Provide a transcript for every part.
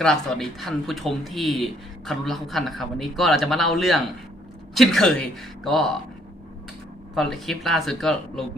กราบสวัสดีท่านผู้ชมที่คารุรักทุกท่านนะครับ วันนี้ก็เราจะมาเล่าเรื่องเช่นเคย ก็ก็คลิปล่าสุดก็ลง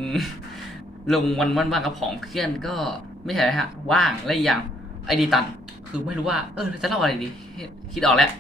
ลงวันวันว่างกับของเพื่อนก็ไม่ใช่นะฮะ ว่างและอีกอย่างไอดีตัน คือไม่รู้ว่า เออเราจะเล่าอะไรดี คิดออกแล้ว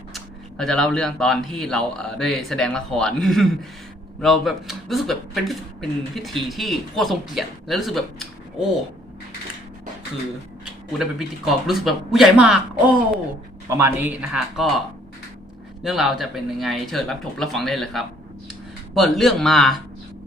เราจะเล่าเรื่องตอนที่เราเออได้แสดงละคร เราแบบรู้สึกแบบเป็นเป็นพิธีที่โคตรทรงเกียรติและรู้สึกแบบ โอ้ คือ กูได้เป็นพิธีกรรู้สึกแบบกูใหญ่มาก โอ้ประมาณนี้นะฮะ ก็ เรื่องราวจะเป็นยังไงเชิญรับชมรับฟังได้เลยครับ เปิดเรื่องมา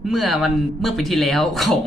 เมื่อวันเมื่อปีที่แล้วของ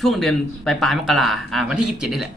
ช่วงเดือนปลายปลายมกราอ่า วันที่ยี่สิบเจ็ดนี่แหละ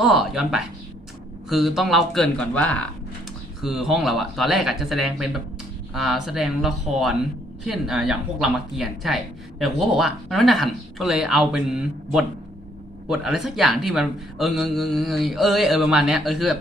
ก็ย้อนไป คือต้องเล่าเกินก่อนว่า คือห้องเราอะตอนแรกอะจะแสดงเป็นแบบ อ่า แสดงละคร เช่น อ่า อย่างพวกรามเกียรติ์ใช่ แต่ผมก็บอกว่า มันไม่น่าทันก็เลยเอาเป็นบท บทอะไรสักอย่างที่มันเออเงงเงงเงงเออเออประมาณเนี้ยเออคือแบบ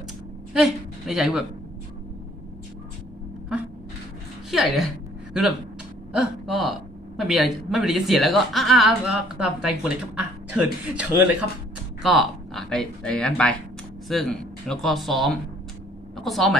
เฮ้ยในใจคือแบบฮะเชี่ยเลยคือแบบเออก็ไม่มีอะไรไม่มีอะไรจะเสียแล้วก็อ่าอ่าอ่าตามใจคุณเลยครับอะเชิญเชิญเลยครับ ก็อะไปไปงั้นไป ซึ่งแล้วก็ซ้อม แล้วก็ซ้อมไหม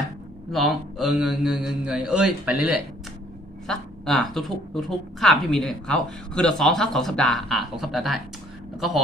ร้องเออเงยเงยเงยเอ้ยไปเรื่อยๆสักอ่าทุกทุกทุกทุกๆคาบที่มีเนี่ยเขาคือเราซ้อมสักสองสัปดาห์อ่าสองสัปดาห์ได้ แล้วก็พอ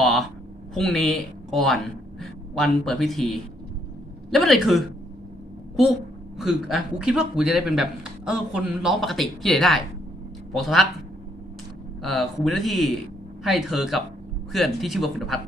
พรุ่งนี้ก่อนวันเปิดพิธี แล้วประเด็นคือกูคืออะกูคิดว่ากูจะได้เป็นแบบ เออ คนร้องปกติที่ไหนได้พอสักพักเอ่อครูมีหน้าที่ให้เธอกับเพื่อนที่ชื่อว่าคุณพัฒน์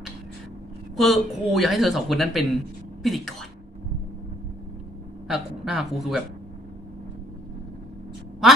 เพื่อครูอยากให้เธอสองคนนั้นเป็นพิธีกรหน้าครูหน้าครูคือแบบฮะ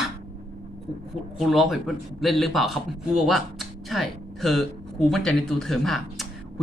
ครูครูครูร้องไปเล่นหรือเปล่าครับครูบอกว่า ใช่ เธอครูมั่นใจในตัวเธอมาก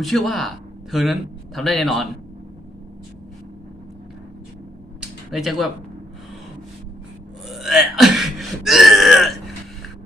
ครูเชื่อว่า เธอนั้นทำได้แน่นอนในใจกูแบบ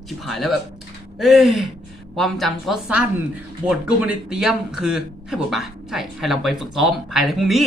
ชิบหายแล้วแบบ เอ้ยความจำก็สั้น บทก็ไม่ได้เตรียม คือให้บทมา ใช่ ให้เราไปฝึกซ้อมภายในพรุ่งนี้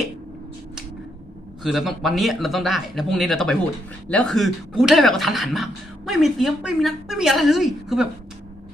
คือเราต้องวันนี้เราต้องได้ แล้วพรุ่งนี้เราต้องไปพูด แล้วคือพูดได้แบบกระทันหันมาก ไม่มีเตรียม ไม่มีนัดไม่มีอะไรเลย คือแบบ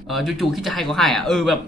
เออจู่ๆคิดจะให้ก็ให้อะ เออแบบ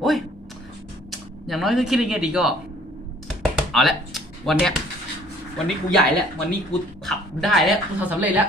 โอ้ย อย่างน้อยก็คิดในแง่ดีก็ เอาละวันเนี้ยวันนี้กูใหญ่แล้ว วันนี้กูขับได้แล้วกูทำสำเร็จแล้ว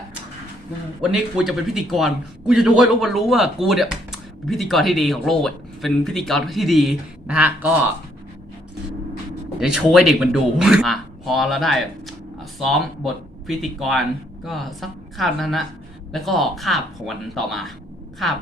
กูวันนี้กูจะเป็นพิธีกร กูจะโดยรู้วันรู้ว่ากูเนี่ยเป็นพิธีกรที่ดีของโลกเป็นพิธีกรที่ดีนะฮะก็เดี๋ยวโชว์ให้เด็กมันดูอะพอเราได้ซ้อมบทพิธีกรก็สักคาบนั้นนะแล้วก็คาบของวันต่อมาคาบ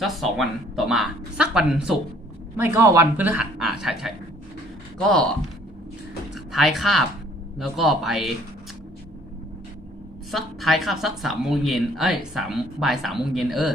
สักสองวันต่อมา สักวันศุกร์ ไม่ก็วันพฤหัสอ่าใช่ใช่ก็ท้ายคาบ แล้วก็ไป สักท้ายคาบสักสามโมงเย็นเอ้ยสามบ่ายสามโมงเย็นเออ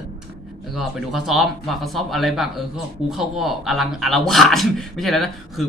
แล้วก็ไปดูเขาซ้อมว่าเขาซ้อมอะไรบ้างเออก็กูเขาก็อลังอารวาสไม่ใช่แล้วนะคือ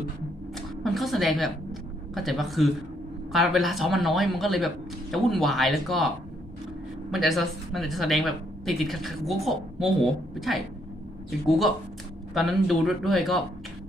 มันเขาแสดงแบบเข้าใจว่าคือการเวลาซ้อมมันน้อยมันก็เลยแบบจะวุ่นวายแล้วก็ มันจะมันจะแสดงแบบติดติดขัดขัดกูก็โมโหไม่ใช่กูก็ ตอนนั้นดูด้วยก็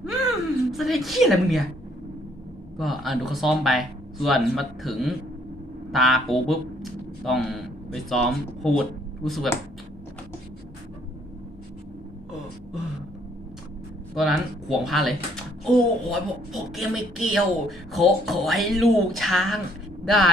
อืมแสดงขี้อะไรมึงเนี่ย ก็อ่าดูเขาซ้อมไป ส่วนมาถึงตากูปุ๊บ ต้องไปซ้อมพูดรู้สึกแบบตอนนั้นห่วงพลาดเลย โอ้ขอให้พวกพวกเกมไม่เกี่ยว ขอขอให้ลูกช้างได้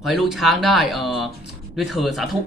ขอให้ลูกช้างได้ เอ่อ ด้วยเธอสาธุ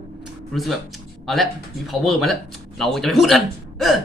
รู้สึกแบบเอาละมี power มาแล้ว เราจะไปพูดกัน เออ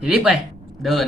ทีนี้ไป เดิน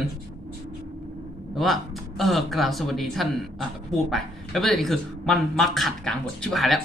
แล้วว่า เออกราบสวัสดีท่านอะพูดไป แล้วประเด็นคือ มันมาขัดกลางบทชิบหายแล้ว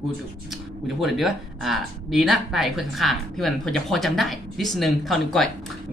กูจะกูจะพูดอะไรดีวะอ่า ดีนะได้เพื่อนข้างๆที่มันพอจะพอจำได้นิดนึงเท่านิ้วก้อย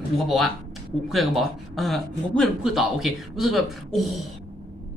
กูเขาบอกว่าเพื่อนก็บอกเออกูก็เพื่อนพูดต่อโอเค รู้สึกแบบโอ้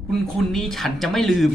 คุณคุณนี่ฉันจะไม่ลืม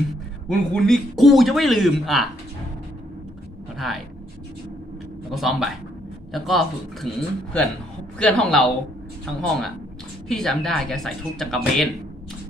คุณคุณนี่กูจะไม่ลืม อะขอถ่ายแล้วก็ซ้อมไป แล้วก็ฝึกถึงเพื่อน เพื่อนห้องเราทั้งห้องอะพี่จำได้แกใส่ชุดจักรเบน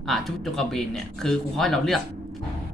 อ่าชุดจักรเบนเนี่ยคือครูเขาให้เราเลือก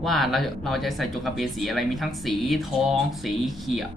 ว่าเราเราจะใส่จักรเบนสีอะไรมีทั้งสีทอง สีเขียว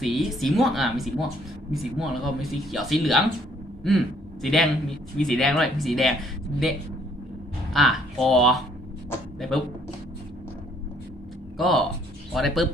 สีสีม่วงอ่ามีสีม่วง มีสีม่วงแล้วก็มีสีเขียวสีเหลือง อืมสีแดงมีมีสีแดงด้วยมีสีแดงเดะอะพอได้ปุ๊บก็พอได้ปุ๊บ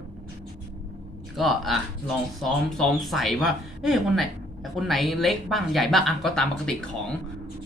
ก็อะลองซ้อมซ้อมใส่ว่า เอ้ยคนไหน แต่คนไหนเล็กบ้างใหญ่บ้างอะก็ตามปกติของ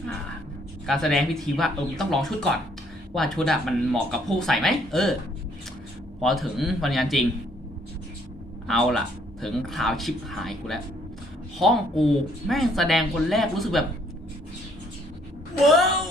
อการแสดงพิธีว่าเออต้องลองชุดก่อน ว่าชุดอะมันเหมาะกับผู้ใส่ไหมเออ พอถึงวันงานจริง เอาล่ะ ถึงคราวชิปหายกูแล้วห้องกูแม่งแสดงคนแรกรู้สึกแบบว้าว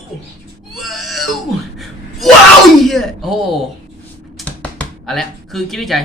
ว้าวว้าวเยโอ้อะไรคือคิดในใจ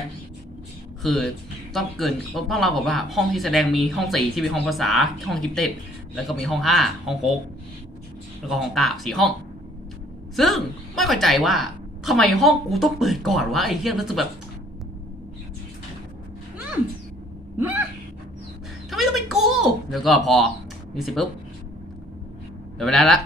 คือ ต้องเกินต้องเรากับว่าห้องที่แสดงมีห้องสี่ที่มีห้องภาษาห้องกิฟเต็ดแล้วก็มีห้องห้าห้องโฟกแล้วก็ห้องเก้าสี่ห้อง ซึ่งไม่เข้าใจว่าทำไมห้องกูต้องเปิดก่อนวะไอ้เหี้ยรู้สึกแบบทำไมต้องเป็นกู แล้วก็พอนี่สิปุ๊บเดี๋ยวเวลาละ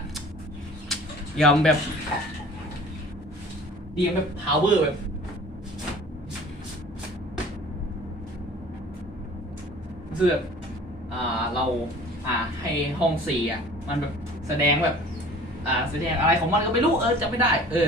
ยอมแบบเดียมแบบ power แบบ คือแบบอ่าเราอ่าให้ห้องสี่อะมันแบบแสดงแบบอ่าแสดงอะไรของมันก็ไม่รู้เออจำไม่ได้ เออ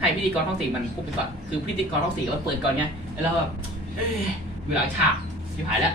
ให้พิธีกรห้องสี่มันพูดไปก่อนคือพิธีกรห้องสี่มันเปิดก่อนไงแล้วเราแบบเอ๊ะเวลาฉากชิบหายแล้ว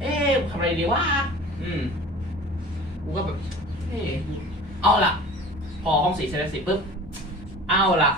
เอ๊ะทำอะไรดีวะอืมกูก็แบบเอ๊ะเอาละพอห้องสี่เสร็จแล้วสิปุ๊บเอาละ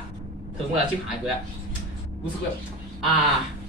ถึงเวลาชิบหายกูแล้วรู้สึกแบบอ่า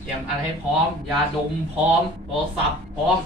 รียมอะไรให้พร้อม ยาดมพร้อมโทรศัพท์พร้อม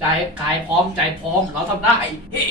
ใจกายพร้อมใจพร้อม เราทำได้เฮ้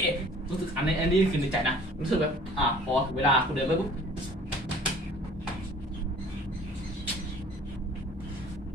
รู้สึกอันนี้อันนี้คือในใจนะ รู้สึกแบบอ่าพอถึงเวลาคุณเดินไปปุ๊บ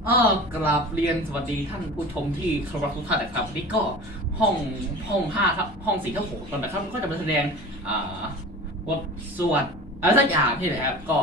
เออกราบเรียนสวัสดีท่านผู้ชมที่เคารพทุกท่านนะครับนี่ก็ห้องห้องห้าครับห้องสี่ทับหกตอนนะครับก็จะมาแสดงอ่าบทสวดอะไรสักอย่างที่ไหนครับ ก็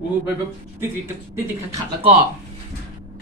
อูไปแบบติดติดติดขัดแล้วก็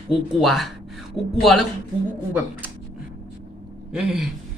กูกลัว กูกลัวแล้วกูกูแบบ เอ้ย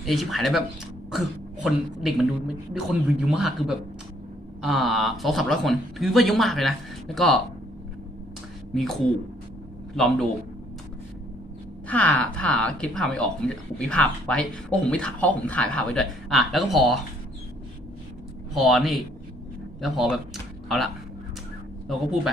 เอยชิบหายแล้วแบบ คือคนเด็กมันดูไม่คนดูเยอะมากคือแบบ อ่าสองสามร้อยคนถือว่าเยอะมากเลยนะแล้วก็ มีครูลองดูถ้าถ้าคิดภาพไม่ออกผมจะผมมีภาพไว้เพราะผมไม่ถ่ายเพราะผมถ่ายภาพไว้ด้วย อะแล้วก็พอ พอนี่ แล้วพอแบบเอาละเราก็พูดไป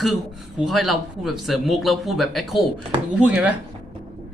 คือครูเขาให้เราพูดแบบเสริมมุกแล้วพูดแบบเอ็กโคกูพูดไงไหม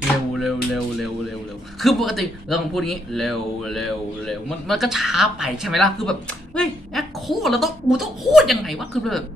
เร็วเร็วเร็วเร็วเร็วเร็วคือปกติเราต้องพูดอย่างนี้เร็วเร็วเร็วมันมันก็ช้าไปใช่ไหมล่ะคือแบบเฮ้ยเอ็กโคเราต้องกูต้องพูดยังไงวะคือแบบ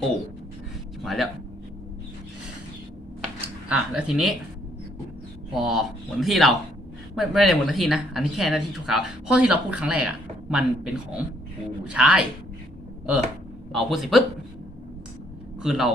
โอ้มาแล้วอะแล้วทีนี้ พอหมดหน้าที่เราไม่ไม่ได้หมดหน้าที่นะ อันนี้แค่หน้าที่ชั่วคราวเพราะที่เราพูดครั้งแรกอะ มันเป็นของผู้ชาย เออเราพูดเสิปุ๊บ คือเรา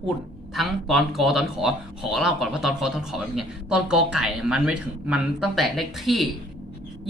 พูดทั้งตอนกอตอนขอขอเล่าก่อนว่าตอนกอตอนขอแบบไงตอนกอไก่เนี่ยมันไม่ถึงมันตั้งแต่เลขที่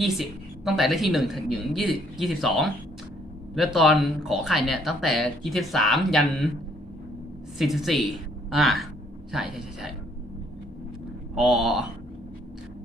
ยี่สิบตั้งแต่เลขที่หนึ่งถึงยี่ยี่สิบสองแล้วตอนขอไข่เนี่ยตั้งแต่ยี่สิบสามยันสี่สิบสี่อ่าใช่ใช่ใช่ใช่พอ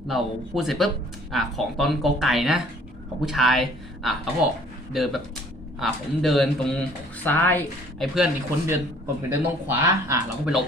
เราพูดเสร็จปุ๊บอะของตอนกอไก่นะของผู้ชาย อะเราก็เดินแบบ อะผมเดินตรงซ้ายไอ้เพื่อนอีกคนเดินผมเดินตรงขวา อะเราก็ไปหลบ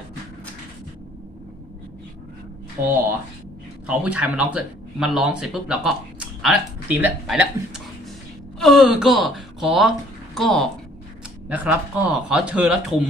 พอเขาผู้ชายมันร้องเสร็จมันร้องเสร็จปุ๊บเราก็เอาละตีมแล้วไปแล้วเออก็ขอก็นะครับ ก็ขอเชิญรับชม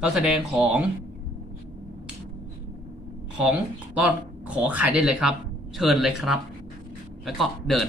การแสดงของ ของตอนขอขายได้เลยครับ เชิญเลยครับ แล้วก็เดิน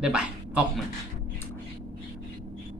เดินไปก็มัน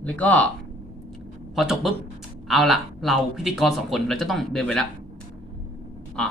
แล้วก็ พอจบปุ๊บ เอาละเราพิธีกรสองคนเราจะต้องเดินไปแล้วอะ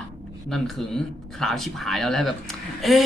นั่นถึงคราวชิบหายแล้วแล้วแบบ เอ๊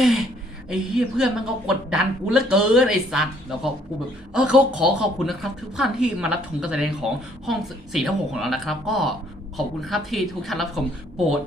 ไอ้เฮียเพื่อนมันก็กดดันกูเหลือเกินไอ้สัตว์แล้วก็กูแบบเออเขาขอขอบคุณนะครับ ทุกท่านที่มารับชมการแสดงของห้องสี่ทับหกของเรานะครับ ก็ขอบคุณครับที่ทุกท่านรับชมโปรด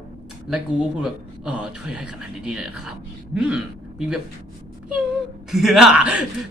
และกูก็พูดแบบเออช่วยให้ขนาดนี้เลยนะครับอืมมีแบบ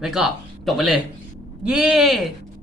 แล้วก็จบไปเลย เย่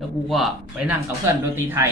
แล้วกูก็ไปนั่งกับเพื่อนดนตรีไทย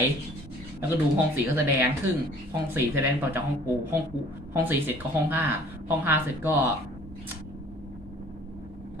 แล้วก็ดูห้องสี่ก็แสดงครึ่งห้องสี่แสดงต่อจากห้องกูห้องกูห้องสี่เสร็จก็ห้องห้าห้องห้าเสร็จก็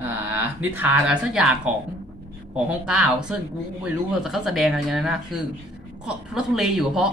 อ่า นิทานอะไรสักอย่างของของห้องเก้าซึ่งกูไม่รู้ว่าจะเขาแสดงอะไรกันนะคือก็ทุรทุเลอยู่เพราะ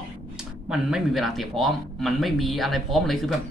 มันไม่มีเวลาเตรียมพร้อม มันไม่มีอะไรพร้อมเลยคือแบบ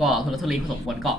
ก็ทุรทุเลผสมผลก็ก็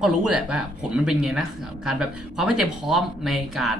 ก็รู้แหละว่าผลมันเป็นไงนะการแบบความไม่เตรียมพร้อมในการ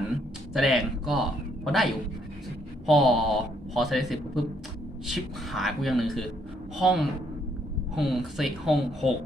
แสดงก็พอได้อยู่ พอพอแสดงเสร็จปุ๊บชิปหายกูอย่างหนึ่งคือ ห้องห้องสิห้องหก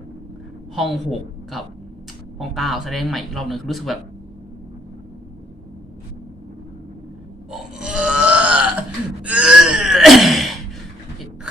ห้องหกกับห้องเก้าแสดงใหม่อีกรอบหนึ่งรู้สึกแบบ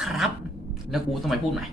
ครับ แล้วกูสมัยพูดใหม่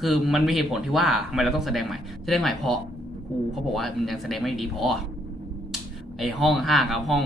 คือมันมีเหตุผลที่ว่าทำไมเราต้องแสดงใหม่ แสดงใหม่เพราะครูเขาบอกว่ามันยังแสดงไม่ดีพอ ไอห้องห้ากับห้อง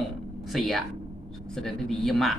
สี่อะแสดงได้ดีเยี่ยมมาก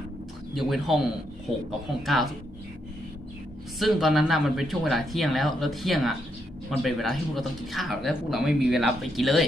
ยกเว้นห้องหกกับห้องเก้าซึ่งตอนนั้นน่ะมันเป็นช่วงเวลาเที่ยงแล้ว แล้วเที่ยงอะมันเป็นเวลาที่พวกเราต้องกินข้าว แล้วพวกเราไม่มีเวลาไปกินเลย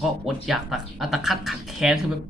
ก็อดอยากตักอัตคัดขัดแค้นคือแบบ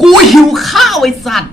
กูหิวข้าวไอ้สัตว์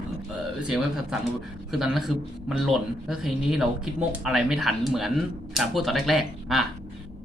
เสียงแบบสั่นๆคือตอนนั้นคือมันหล่นแล้วทีนี้เราคิดมุกอะไรไม่ทันเหมือนการพูดตอนแรก ๆ อะ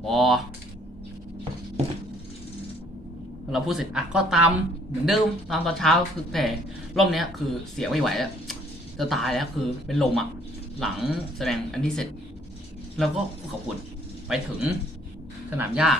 พอเราพูดเสร็จอะก็ตามเหมือนเดิมตามตอนเช้าคือแต่รอบเนี้ยคือเสียไม่ไหวแล้วจะตายแล้วคือเป็นลมอะหลังแสดงอันที่เสร็จ แล้วก็ขอบคุณไปถึงสนามหญ้า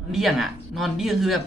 นอนเดี่ยงอะ นอนเดี่ยงคือแบบ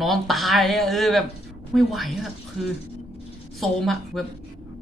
นอนตายเลยอะเออแบบ ไม่ไหวอะคือ โซมอะแบบ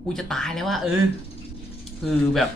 กูจะตายแล้วว่าเออ คือแบบ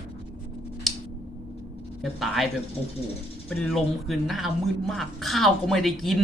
จะตายแบบโอ้โหเป็นลมคือหน้ามืดมากข้าวก็ไม่ได้กิน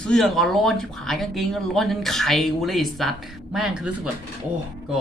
เสื้อก็ร้อนชิบหายกางเกงก็ร้อนจนไข่กูเลยสัตว์แม่งคือรู้สึกแบบ โอ้ก็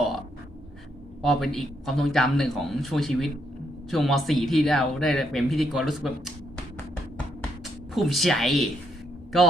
ก็เป็นอีกความทรงจำหนึ่งของช่วงชีวิต ช่วงม .4 ที่เราได้เป็นพิธีกรรู้สึกแบบภูมิใจก็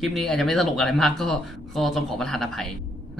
คลิปนี้อาจจะไม่ตลกอะไรมาก ก็ก็ต้องขอประทานอภัย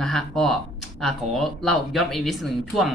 นะฮะ ก็ขอเล่าย้อนไปอีกนิดหนึ่งช่วง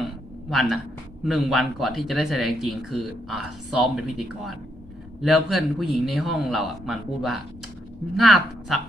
วันนะหนึ่งวันก่อนที่จะได้แสดงจริงคืออ่าซ้อมเป็นพิธีกร แล้วเพื่อนผู้หญิงในห้องเราอะมันพูดว่าหน้าสัก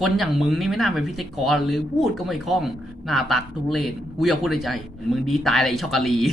คนอย่างมึงนี่ไม่น่าเป็นพิธีกรหรือพูดก็ไม่คล่องหน้าตักทุเรศกูอยากพูดในใจ มึงดีตายเลยอ้ช็อกโกแลต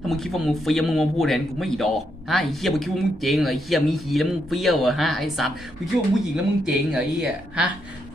ถ้ามึงคิดว่ามึงเฟี้ยวมึงมาพูดแทนกูไม่อีดอกฮะไอ้เฮียมึงคิดว่ามึงเจ๋งเหรอไอ้เฮียมีหีแล้วมึงเฟี้ยวเหรอฮะไอ้สัตว์มึงคิดว่ามึงผู้หญิงแล้วมึงเจ๋งเหรอไอ้เฮียฮะ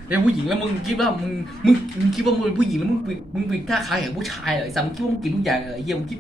เป็นผู้หญิงแล้วมึงคิดว่ามึงมึงมึงคิดว่ามึงเป็นผู้หญิงแล้วมึงมึงเป็นกล้าขายอย่งผู้ชายเหรอไอ้สัตว์มึงคิดว่ามึงกินทุกอย่างเหรอไอ้เฮียมึงคิด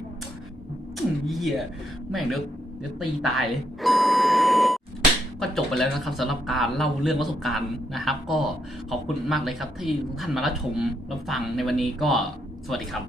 อืมเฮียแม่งเดี๋ยวเดี๋ยวตีตายเลยก็จบไปแล้วนะครับสำหรับการเล่าเรื่องประสบการณ์นะครับ ก็ขอบคุณมากเลยครับที่ทุกท่านมารับชมรับฟังในวันนี้ก็สวัสดีครับ